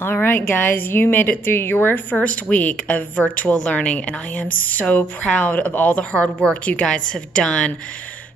All right, guys, you made it through your first week of virtual learning, and I am so proud of all the hard work you guys have done.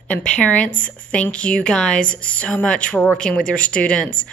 And parents, thank you guys so much for working with your students.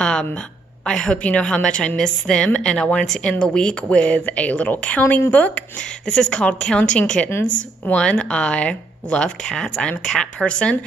Um, I hope you know how much I miss them, and I wanted to end the week with a little counting book. This is called Counting Kittens. One, I love cats, I'm a cat person.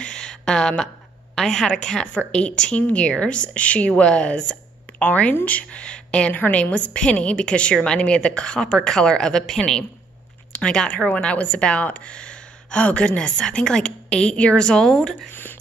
Um, I had a cat for 18 years. She was orange, and her name was Penny because she reminded me of the copper color of a penny. I got her when I was about, oh goodness, I think like eight years old.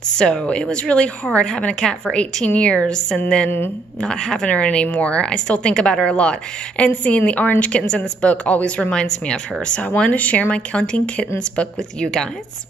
So it was really hard having a cat for 18 years and then not having her anymore. I still think about her a lot. And seeing the orange kittens in this book always reminds me of her. So I wanted to share my Counting Kittens book with you guys.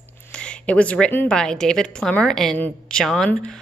It was written by David Plummer and John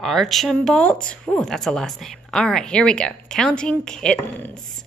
Archambault. Ooh, that's a last name. All right, here we go. Counting kittens.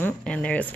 Oh, and there's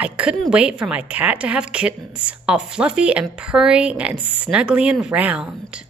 I couldn't wait for my cat to have kittens, all fluffy and purring and snuggly and round.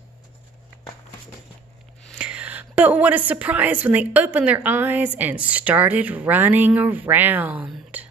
But what a surprise when they opened their eyes and started running around.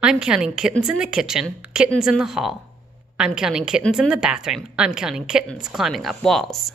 I'm counting kittens in the kitchen, kittens in the hall. I'm counting kittens in the bathroom. I'm counting kittens climbing up walls.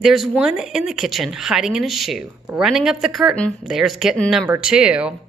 There's one in the kitchen hiding in a shoe. Running up the curtain, there's kitten number two.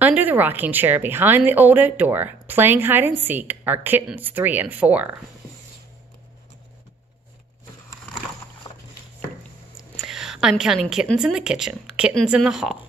Under the rocking chair behind the old oak door, playing hide and seek, are kittens three and four. I'm counting kittens in the kitchen, kittens in the hall.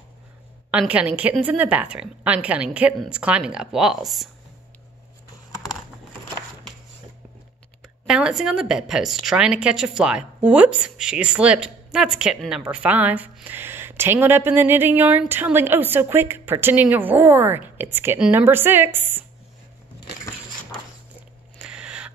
I'm counting kittens in the bathroom. I'm counting kittens climbing up walls. Balancing on the bedpost, trying to catch a fly. Whoops, she slipped. That's kitten number five. Tangled up in the knitting yarn, tumbling oh so quick, pretending to roar. It's kitten number six.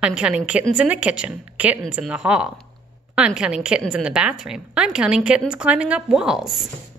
I'm counting kittens in the kitchen, kittens in the hall. I'm counting kittens in the bathroom. I'm counting kittens climbing up walls.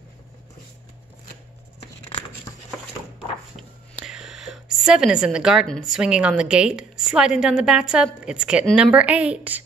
Seven is in the garden, swinging on the gate, sliding down the bathtub. It's kitten number eight.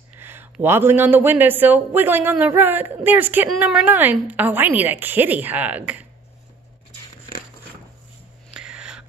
Wobbling on the windowsill, wiggling on the rug. There's kitten number nine. Oh, I need a kitty hug.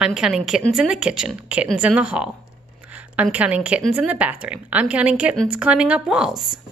I'm counting kittens in the kitchen, kittens in the hall. I'm counting kittens in the bathroom. I'm counting kittens climbing up walls.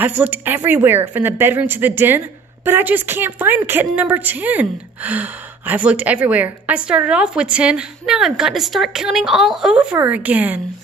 I've looked everywhere from the bedroom to the den, but I just can't find kitten number 10. I've looked everywhere. I started off with 10. Now I've got to start counting all over again.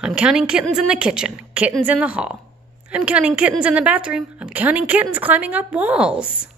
I'm counting kittens in the kitchen, kittens in the hall. I'm counting kittens in the bathroom. I'm counting kittens climbing up walls.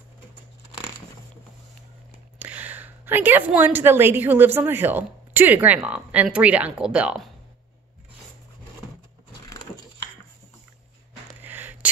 I give one to the lady who lives on the hill, two to Grandma, and three to Uncle Bill.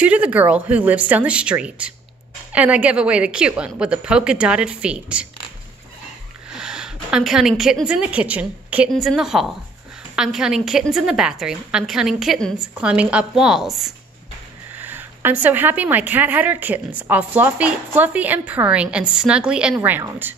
To the girl who lives down the street, and I give away the cute one with the polka dotted feet. I'm counting kittens in the kitchen, kittens in the hall. I'm counting kittens in the bathroom. I'm counting kittens climbing up walls. I'm so happy my cat had her kittens, all fluffy, fluffy and purring and snuggly and round.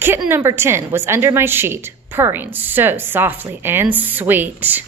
Kitten number 10 was under my sheet, purring so softly and sweet.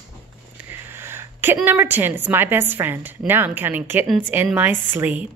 Kitten number 10 is my best friend. Now I'm counting kittens in my sleep.